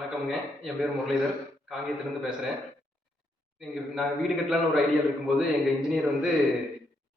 வணக்கம்ங்க. என் பேர் முரளிதர். காங்கேயத்துலேருந்து பேசுகிறேன் எங்கள் நாங்கள் வீடு கட்டலான்னு ஒரு ஐடியாவில் இருக்கும்போது எங்கள் இன்ஜினியர் வந்து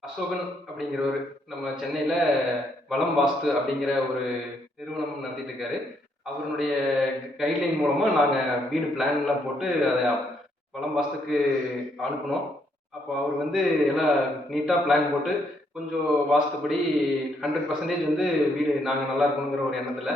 அசோகன் அப்படிங்கிறவர் நம்ம சென்னையில் வளம் வாஸ்து அப்படிங்கிற ஒரு நிறுவனம் நடத்திட்டு இருக்காரு. அவருடைய கைட்லைன் மூலமாக நாங்கள் வீடு பிளான்லாம் போட்டு அதை வளம் வாஸ்துக்கு அனுப்பினோம். அப்போ அவர் வந்து எல்லாம் நீட்டாக பிளான் போட்டு கொஞ்சம் வாஸ்துப்படி ஹண்ட்ரட் பர்சன்டேஜ் வந்து வீடு நாங்கள் நல்லா இருக்கணுங்கிற ஒரு எண்ணத்தில்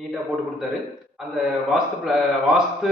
நீட்டாக போட்டு கொடுத்தாரு. அந்த வாஸ்து பிளா வாஸ்து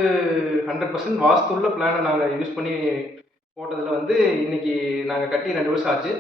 ஹண்ட்ரட் பர்சன்ட் வாஸ்து உள்ள பிளானை நாங்கள் யூஸ் பண்ணி போட்டதில் வந்து இன்னைக்கு நாங்கள் கட்டி ரெண்டு வருஷம் ஆச்சு.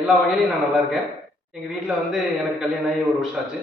எல்லா வகையிலையும் நான் நல்லா இருக்கேன். எங்கள் வீட்டில் வந்து எனக்கு கல்யாணம் ஆகி ஒரு வருஷம் ஆச்சு.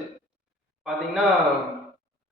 பார்த்தீங்கன்னா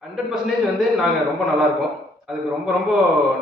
ஹண்ட்ரட் பர்சன்டேஜ் வந்து நாங்கள் ரொம்ப நல்லா இருக்கோம். அதுக்கு ரொம்ப ரொம்ப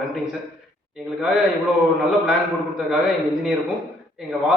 நன்றிங்க சார். எங்களுக்காக இவ்வளோ நல்ல பிளான் போட்டு கொடுத்ததுக்காக எங்கள் இன்ஜினியருக்கும் எங்கள் வா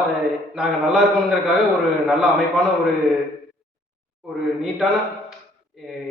நாங்கள் நல்லா இருக்கணுங்கிறக்காக ஒரு நல்ல அமைப்பான ஒரு ஒரு நீட்டான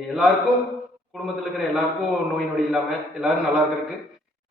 எல்லாருக்கும் குடும்பத்தில் இருக்கிற எல்லாருக்கும் நோய் நொடி இல்லாமல் எல்லாரும் நல்லா இருக்கிறதுக்கு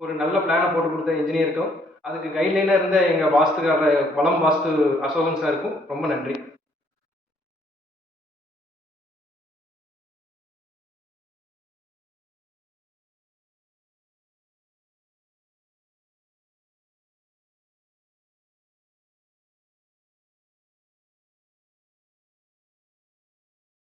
ஒரு நல்ல பிளானை போட்டு கொடுத்த இன்ஜினியருக்கும் அதுக்கு கைட்லைனாக இருந்த எங்கள் வாஸ்துக்காரர் வளம் வாஸ்து அசோகன் சாருக்கும் ரொம்ப நன்றி.